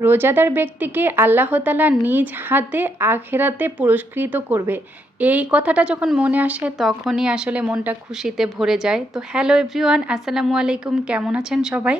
রোজাদার ব্যক্তিকে আল্লাহতালা নিজ হাতে আখেরাতে পুরস্কৃত করবে। এই কথাটা যখন মনে আসে, তখনই আসলে মনটা খুশিতে ভরে যায়। তো হ্যালো এভরিওয়ান, আসসালামু আলাইকুম। কেমন আছেন সবাই?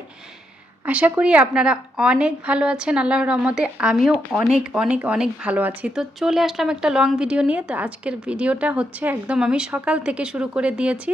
আশা করি আপনারা অনেক ভালো আছেন আল্লাহর রহমতে। আমিও অনেক অনেক অনেক ভালো আছি। তো চলে আসলাম একটা লং ভিডিও নিয়ে। তো আজকের ভিডিওটা হচ্ছে একদম আমি সকাল থেকে শুরু করে দিয়েছি।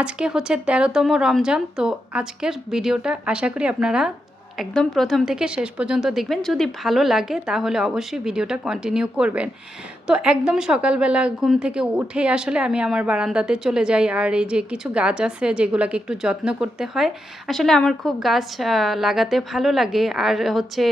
আজকে হচ্ছে তেরোতম রমজান। তো আজকের ভিডিওটা আশা করি আপনারা একদম প্রথম থেকে শেষ পর্যন্ত দেখবেন। যদি ভালো লাগে, তাহলে অবশ্যই ভিডিওটা কন্টিনিউ করবেন। তো একদম সকালবেলা ঘুম থেকে উঠেই আসলে আমি আমার বারান্দাতে চলে যাই। আর এই যে কিছু গাছ আছে, যেগুলোকে একটু যত্ন করতে হয়, আসলে আমার খুব গাছ লাগাতে ভালো লাগে। আর হচ্ছে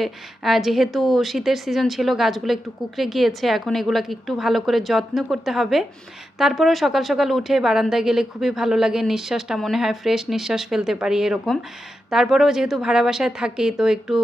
যেহেতু শীতের সিজন ছিল, গাছগুলো একটু কুকড়ে গিয়েছে, এখন এগুলোকে একটু ভালো করে যত্ন করতে হবে। তারপরেও সকাল সকাল উঠে বারান্দায় গেলে খুবই ভালো লাগে। নিঃশ্বাসটা মনে হয় ফ্রেশ নিঃশ্বাস ফেলতে পারি এরকম। তারপরেও যেহেতু ভাড়া বাসায় থাকি তো একটু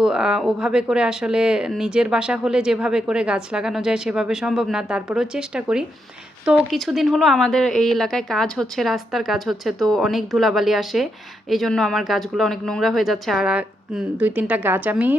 ওভাবে করে আসলে নিজের বাসা হলে যেভাবে করে গাছ লাগানো যায় সেভাবে সম্ভব না, তারপরেও চেষ্টা করি। তো কিছুদিন হলো আমাদের এই এলাকায় কাজ হচ্ছে, রাস্তার কাজ হচ্ছে, তো অনেক ধুলাবালি আসে। এই জন্য আমার গাছগুলো অনেক নোংরা হয়ে যাচ্ছে। আর দুই তিনটা গাছ আমি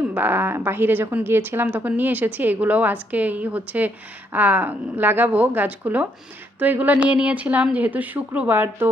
বাহিরে যখন গিয়েছিলাম তখন নিয়ে এসেছি। এগুলোও আজকে এই হচ্ছে লাগাবো গাছগুলো। তো এগুলো নিয়ে নিয়েছিলাম যেহেতু শুক্রবার। তো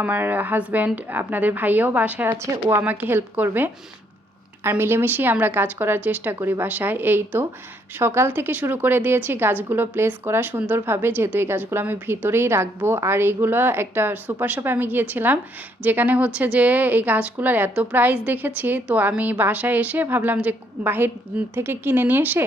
আমার হাজব্যান্ড, আপনাদের ভাইয়াও বাসায় আছে, ও আমাকে হেল্প করবে। আর মিলেমিশেই আমরা কাজ করার চেষ্টা করি বাসায়। এই তো, সকাল থেকে শুরু করে দিয়েছি গাছগুলো প্লেস করা সুন্দরভাবে, যেহেতু এই গাছগুলো আমি ভিতরেই রাখব। আর এইগুলো একটা সুপার শপে আমি গিয়েছিলাম, যেখানে হচ্ছে যে এই গাছগুলোর এত প্রাইস দেখেছি, তো আমি বাসায় এসে ভাবলাম যে বাহির থেকে কিনে নিয়ে এসে,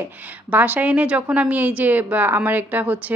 বাসায় এনে যখন আমি এই যে আমার একটা হচ্ছে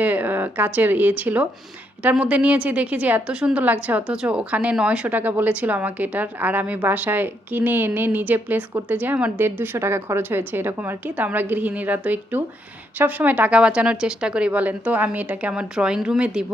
কাচের ইয়ে ছিল এটার মধ্যে নিয়েছি দেখি যে এত সুন্দর লাগছে, অথচ ওখানে নয়শো টাকা বলেছিল আমাকে এটার। আর আমি বাসায় কিনে এনে নিজে প্লেস করতে যাই আমার দেড় দুশো টাকা খরচ হয়েছে এরকম আর কি। তো আমরা গৃহিণীরা তো একটু সবসময় টাকা বাঁচানোর চেষ্টা করি বলেন তো, আমি এটাকে আমার ড্রয়িং রুমে দিব।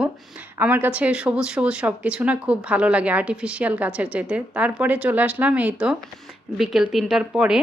আমার কাছে সবুজ সবুজ সব কিছু না খুব ভালো লাগে আর্টিফিশিয়াল গাছের চাইতে। তারপরে চলে আসলাম এই তো বিকেল তিনটার পরে।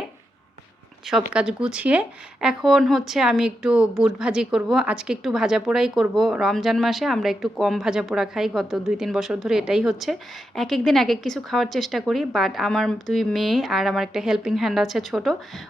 সব কাজ গুছিয়ে। এখন হচ্ছে আমি একটু বুট ভাজি করব। আজকে একটু ভাজা পোড়াই করব। রমজান মাসে আমরা একটু কম ভাজা পোড়া খাই। গত দুই তিন বছর ধরে এটাই হচ্ছে। এক এক দিন এক এক কিছু খাওয়ার চেষ্টা করি বাট আমার দুই মেয়ে আর আমার একটা হেল্পিং হ্যান্ড আছে ছোট।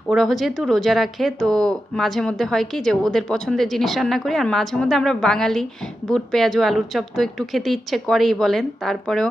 ওরাও যেহেতু রোজা রাখে তো মাঝে মধ্যে হয় কি যে ওদের পছন্দের জিনিস রান্না করি। আর মাঝে মধ্যে আমরা বাঙালি বুট পেঁয়াজু আলুর চপ তো একটু খেতে ইচ্ছে করেই বলেন। তারপরেও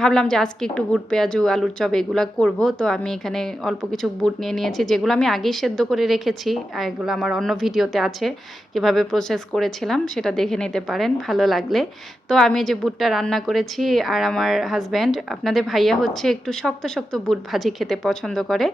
ভাবলাম যে আজকে একটু বুট, পেঁয়াজু, আলুর চপ এগুলো করব। তো আমি এখানে অল্প কিছু বুট নিয়ে নিয়েছি, যেগুলো আমি আগেই সেদ্ধ করে রেখেছি, আর এগুলো আমার অন্য ভিডিওতে আছে, কীভাবে প্রসেস করেছিলাম সেটা দেখে নিতে পারেন, ভালো লাগলে। তো আমি যে বুটটা রান্না করেছি, আর আমার হাজব্যান্ড আপনাদের ভাইয়া হচ্ছে একটু শক্ত শক্ত বুট ভাজি খেতে পছন্দ করে।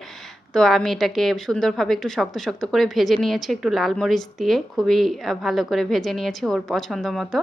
তো আমি এটাকে সুন্দরভাবে একটু শক্ত শক্ত করে ভেজে নিয়েছি, একটু লাল মরিচ দিয়ে খুবই ভালো করে ভেজে নিয়েছি ওর পছন্দ মতো।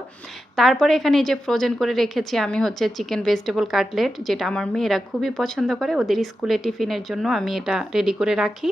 তারপরে এখানে যে ফ্রোজেন করে রেখেছি আমি হচ্ছে চিকেন ভেজিটেবল কাটলেট যেটা আমার মেয়েরা খুবই পছন্দ করে, ওদের স্কুলে টিফিনের জন্য আমি এটা রেডি করে রাখি।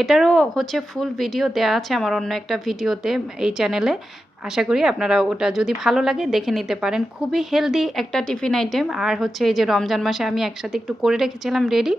এটারও হচ্ছে ফুল ভিডিও দেওয়া আছে আমার অন্য একটা ভিডিওতে এই চ্যানেলে আশা করি আপনারা ওটা যদি ভালো লাগে দেখে নিতে পারেন। খুবই হেলদি একটা টিফিন আইটেম আর হচ্ছে এই যে রমজান মাসে আমি একসাথে একটু করে রেখেছিলাম রেডি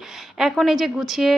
এখন এই যে গুছিয়ে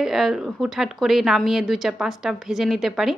হুটহাট করে নামিয়ে দুই চার পাঁচটা ভেজে নিতে পারি।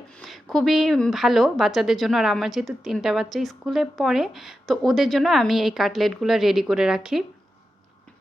খুবই ভালো বাচ্চাদের জন্য। আর আমার যেহেতু তিনটা বাচ্চা স্কুলে পড়ে, তো ওদের জন্য আমি এই কাটলেটগুলো রেডি করে রাখি।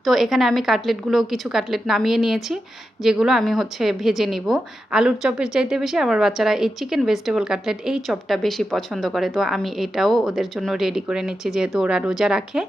তো এখানে আমি কাটলেটগুলো কিছু কাটলেট নামিয়ে নিয়েছি, যেগুলো আমি হচ্ছে ভেজে নিব। আলুর চপের চাইতে বেশি আমার বাচ্চারা এই চিকেন ভেজিটেবল কাটলেট এই চপটা বেশি পছন্দ করে। তো আমি এটাও ওদের জন্য রেডি করে নিচ্ছি যেহেতু ওরা রোজা রাখে।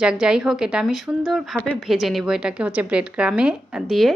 যাক, যাই হোক, এটা আমি সুন্দরভাবে ভেজে নিব। এটাকে হচ্ছে ব্রেড ক্রামে দিয়ে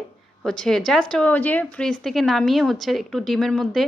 হচ্ছে জাস্ট ও যে ফ্রিজ থেকে নামিয়ে হচ্ছে একটু ডিমের মধ্যে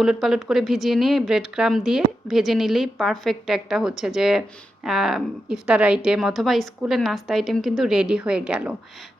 উলট পালট করে ভিজিয়ে নিয়ে ব্রেড ক্রাম দিয়ে ভেজে নিলেই পারফেক্ট একটা হচ্ছে যে ইফতার আইটেম অথবা স্কুলের নাস্তা আইটেম কিন্তু রেডি হয়ে গেল।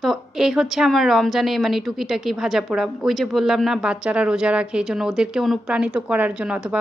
তো এই হচ্ছে আমার রমজানে মানে টুকিটাকি ভাজা পোড়া। ওই যে বললাম না, বাচ্চারা রোজা রাখে, এই জন্য ওদেরকে অনুপ্রাণিত করার জন্য অথবা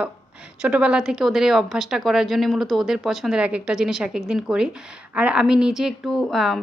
ছোটোবেলা থেকে ওদের এই অভ্যাসটা করার জন্য মূলত ওদের পছন্দের এক একটা জিনিস এক একদিন করি। আর আমি নিজে একটু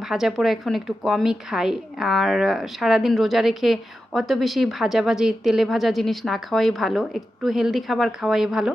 ভাজা পোড়া এখন একটু কমই খাই। আর সারাদিন রোজা রেখে অত বেশি ভাজাভাজি, তেলে ভাজা জিনিস না খাওয়াই ভালো। একটু হেলদি খাবার খাওয়াই ভালো।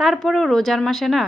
তারপরেও রোজার মাসে না,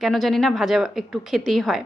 কেন জানি না ভাজা একটু খেতেই হয়।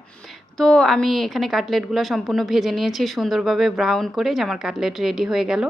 তো আমি এখানে কাটলেটগুলো সম্পূর্ণ ভেজে নিয়েছি সুন্দরভাবে ব্রাউন করে যে আমার কাটলেট রেডি হয়ে গেল।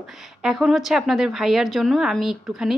এখন হচ্ছে আপনাদের ভাইয়ার জন্য আমি একটুখানি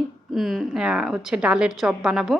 হচ্ছে ডালের চপ বানাবো।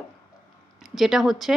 যেটা হচ্ছে,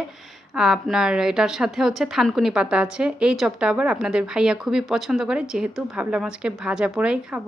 আপনার এটার সাথে হচ্ছে থানকুনি পাতা আছে। এই চপটা আবার আপনাদের ভাইয়া খুবই পছন্দ করে। যেহেতু ভাবলাম আজকে ভাজা পোড়াই খাব,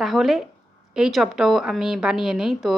তাহলে এই চপটাও আমি বানিয়ে নিই। তো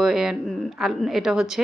এটা হচ্ছে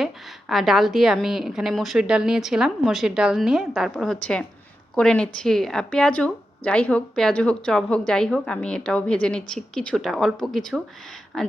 ডাল দিয়ে আমি এখানে মসুর ডাল নিয়েছিলাম। মসুর ডাল নিয়ে তারপর হচ্ছে করে নিচ্ছি। পেঁয়াজও পেঁয়াজু যাই হোক, পেঁয়াজ হোক, চপ হোক, যাই হোক, আমি এটাও ভেজে নিচ্ছি কিছুটা, অল্প কিছু।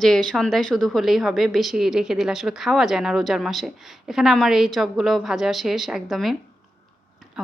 যে সন্ধ্যায় শুধু হলেই হবে, বেশি রেখে দিলে আসলে খাওয়া যায় না রোজার মাসে। এখানে আমার এই চপগুলো ভাজা শেষ একদমই।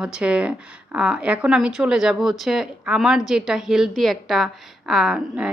হচ্ছে এখন আমি চলে যাব হচ্ছে আমার যেটা হেলদি একটা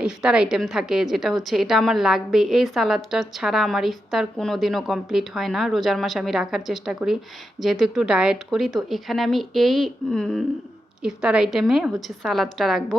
ইফতার আইটেম থাকে যেটা হচ্ছে এটা আমার লাগবে। এই সালাদটা ছাড়া আমার ইফতার কোনো দিনও কমপ্লিট হয় না। রোজার মাসে আমি রাখার চেষ্টা করি। যেহেতু একটু ডায়েট করি, তো এখানে আমি এই ইফতার আইটেমে হচ্ছে সালাদটা রাখব।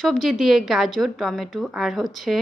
সবজি দিয়ে গাজর, টমেটো আর হচ্ছে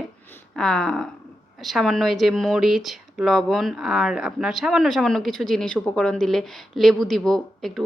সামান্য এই যে মরিচ, লবণ আর আপনার সামান্য সামান্য কিছু জিনিস উপকরণ দিলে লেবু দিব, একটু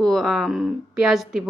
পেঁয়াজ দিব,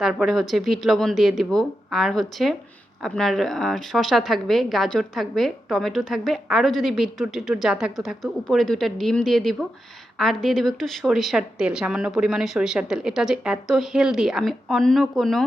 তারপরে হচ্ছে ভিট লবণ দিয়ে দিব, আর হচ্ছে আপনার শসা থাকবে, গাজর থাকবে, টমেটো থাকবে, আরও যদি বিটরুট টিটরুট যা থাকতো থাকতো, উপরে দুইটা ডিম দিয়ে দিব আর দিয়ে দেবো একটু সরিষার তেল, সামান্য পরিমাণে সরিষার তেল। এটা যে এত হেলদি আমি অন্য কোনো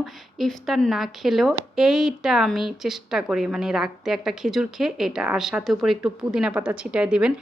ইফতার না খেলেও এইটা আমি চেষ্টা করি মানে রাখতে একটা খেজুর খেয়ে এটা। আর সাথে উপরে একটু পুদিনা পাতা ছিটায় দিবেন।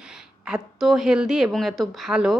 এত হেলদি এবং এত ভালো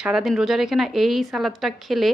সারাদিন রোজা রেখে না এই সালাদটা খেলে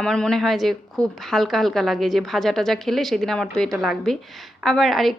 আমার মনে হয় যে খুব হালকা হালকা লাগে, যে ভাজা টাজা খেলে সেদিন আমার তো এটা লাগবেই। আবার আরেক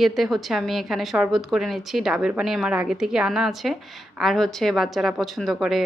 ইয়েতে হচ্ছে আমি এখানে শরবত করে নিচ্ছি। ডাবের পানি আমার আগে থেকে আনা আছে। আর হচ্ছে বাচ্চারা পছন্দ করে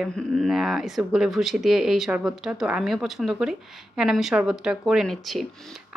ইসুপগুলো ভুসি দিয়ে এই শরবতটা। তো আমিও পছন্দ করি। এখানে আমি শরবতটা করে নিচ্ছি।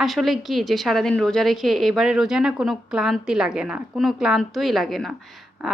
আসলে কি যে সারাদিন রোজা রেখে এবারে রোজা না কোনো ক্লান্তি লাগে না। কোনো ক্লান্তই লাগে না।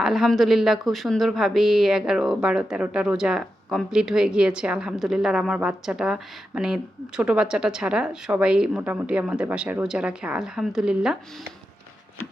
আলহামদুলিল্লাহ খুব সুন্দরভাবেই এগারো, বারো, তেরোটা রোজা কমপ্লিট হয়ে গিয়েছে, আলহামদুলিল্লাহ। আর আমার বাচ্চাটা মানে ছোট বাচ্চাটা ছাড়া সবাই মোটামুটি আমাদের বাসায় রোজা রাখে, আলহামদুলিল্লাহ।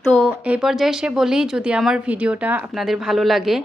তো এই পর্যায়ে সে বলি, যদি আমার ভিডিওটা আপনাদের ভালো লাগে,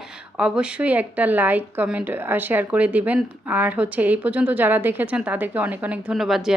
অবশ্যই একটা লাইক কমেন্ট শেয়ার করে দিবেন। আর হচ্ছে এই পর্যন্ত যারা দেখেছেন, তাদেরকে অনেক অনেক ধন্যবাদ যে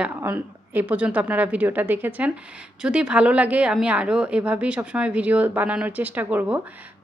এই পর্যন্ত আপনারা ভিডিওটা দেখেছেন। যদি ভালো লাগে, আমি আরও এভাবেই সবসময় ভিডিও বানানোর চেষ্টা করব।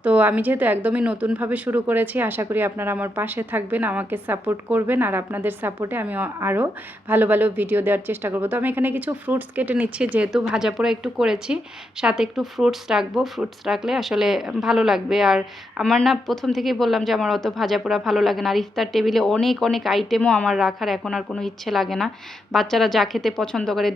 তো আমি যেহেতু একদমই নতুনভাবে শুরু করেছি, আশা করি আপনারা আমার পাশে থাকবেন, আমাকে সাপোর্ট করবেন আর আপনাদের সাপোর্টে আমি আরও ভালো ভালো ভিডিও দেওয়ার চেষ্টা করব। তো আমি এখানে কিছু ফ্রুটস কেটে নিচ্ছি, যেহেতু ভাজা পোড়া একটু করেছি, সাথে একটু ফ্রুটস রাখব। ফ্রুটস রাখলে আসলে ভালো লাগবে। আর আমার না প্রথম থেকেই বললাম যে, আমার অত ভাজা পোড়া ভালো লাগে না। আর ইফতার টেবিলে অনেক অনেক আইটেমও আমার রাখার এখন আর কোনো ইচ্ছে লাগে না। বাচ্চারা যা খেতে পছন্দ করে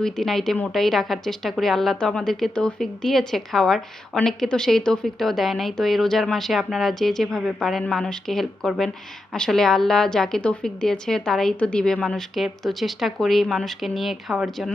দুই, তিন আইটেম ওটাই রাখার চেষ্টা করি। আল্লাহ তো আমাদেরকে তৌফিক দিয়েছে খাওয়ার। অনেককে তো সেই তৌফিকটাও দেয় নাই। তো এই রোজার মাসে আপনারা যে যেভাবে পারেন মানুষকে হেল্প করবেন। আসলে আল্লাহ যাকে তৌফিক দিয়েছে তারাই তো দিবে মানুষকে। তো চেষ্টা করি মানুষকে নিয়ে খাওয়ার জন্য।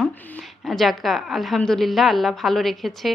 যাক, আলহামদুলিল্লাহ আল্লাহ ভালো রেখেছে।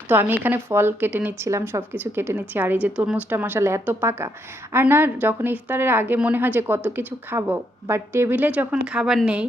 তো আমি এখানে ফল কেটে নিচ্ছিলাম সব কিছু কেটে নিচ্ছি। আর এই যে তরমুজটা মশালা এত পাকা। আর না, যখন ইফতারের আগে মনে হয় যে কত কিছু খাব বাট টেবিলে যখন খাবার নেই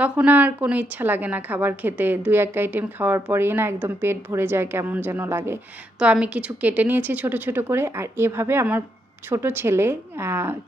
তখন আর কোনো ইচ্ছা লাগে না খাবার খেতে। দুই এক আইটেম খাওয়ার পরেই না একদম পেট ভরে যায় কেমন যেন লাগে। তো আমি কিছু কেটে নিয়েছি ছোট ছোট করে আর এভাবে আমার ছোট ছেলে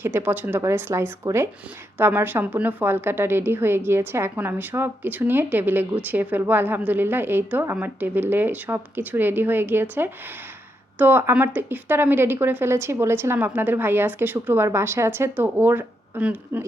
খেতে পছন্দ করে স্লাইস করে। তো আমার সম্পূর্ণ ফল কাটা রেডি হয়ে গিয়েছে। এখন আমি সব কিছু নিয়ে টেবিলে গুছিয়ে ফেলব। আলহামদুলিল্লাহ, এই তো আমার টেবিলে সব কিছু রেডি হয়ে গিয়েছে। তো আমার তো ইফতার আমি রেডি করে ফেলেছি। বলেছিলাম আপনাদের ভাইয়া আজকে শুক্রবার বাসায় আছে। তো ওর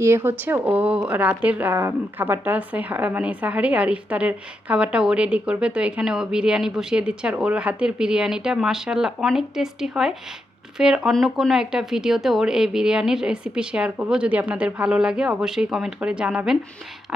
ইয়ে হচ্ছে ও রাতের খাবারটা মানে সাহারি আর ইফতারের খাবারটা ও রেডি করবে। তো এখানে ও বিরিয়ানি বসিয়ে দিচ্ছে আর ওর হাতের বিরিয়ানিটা মার্শাল্লাহ অনেক টেস্টি হয়। ফের অন্য কোনো একটা ভিডিওতে ওর এই বিরিয়ানির রেসিপি শেয়ার করব। যদি আপনাদের ভালো লাগে অবশ্যই কমেন্ট করে জানাবেন।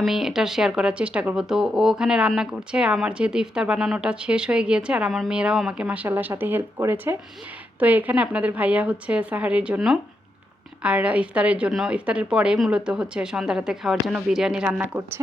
আমি এটা শেয়ার করার চেষ্টা করব। তো ও ওখানে রান্না করছে। আমার যেহেতু ইফতার বানানোটা শেষ হয়ে গিয়েছে আর আমার মেয়েরাও আমাকে মাসাল্লার সাথে হেল্প করেছে। তো এখানে আপনাদের ভাইয়া হচ্ছে সাহারির জন্য। আর ইফতারের জন্য ইফতারের পরে মূলত হচ্ছে সন্ধ্যারাতে খাওয়ার জন্য বিরিয়ানি রান্না করছে।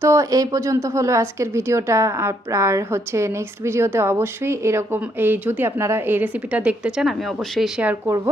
তো এই পর্যন্ত হলো আজকের ভিডিওটা। আর- হচ্ছে নেক্সট ভিডিওতে অবশ্যই এরকম এই যদি আপনারা এই রেসিপিটা দেখতে চান, আমি অবশ্যই শেয়ার করব।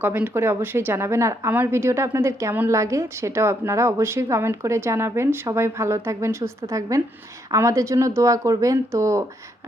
কমেন্ট করে অবশ্যই জানাবেন। আর আমার ভিডিওটা আপনাদের কেমন লাগে সেটাও আপনারা অবশ্যই কমেন্ট করে জানাবেন। সবাই ভালো থাকবেন, সুস্থ থাকবেন। আমাদের জন্য দোয়া করবেন। তো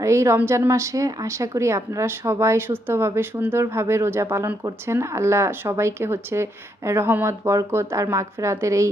এই রমজান মাসে আশা করি আপনারা সবাই সুস্থভাবে, সুন্দরভাবে রোজা পালন করছেন। আল্লাহ সবাইকে হচ্ছে রহমত, বরকত আর মাগফিরাতের এই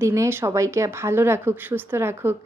দিনে সবাইকে ভালো রাখুক, সুস্থ রাখুক।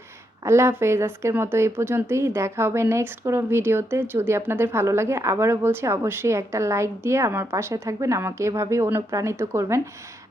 আল্লাহ হাফেজ। আজকের মতো এই পর্যন্তই। দেখা হবে নেক্সট কোনো ভিডিওতে যদি আপনাদের ভালো লাগে, আবারও বলছি, অবশ্যই একটা লাইক দিয়ে আমার পাশে থাকবেন। আমাকে এভাবেই অনুপ্রাণিত করবেন।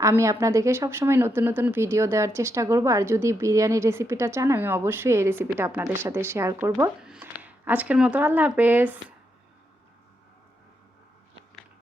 আমি আপনাদেরকে সবসময় নতুন নতুন ভিডিও দেওয়ার চেষ্টা করব। আর যদি বিরিয়ানির রেসিপিটা চান, আমি অবশ্যই এই রেসিপিটা আপনাদের সাথে শেয়ার করব। আজকের মতো আল্লাহ হাফেজ।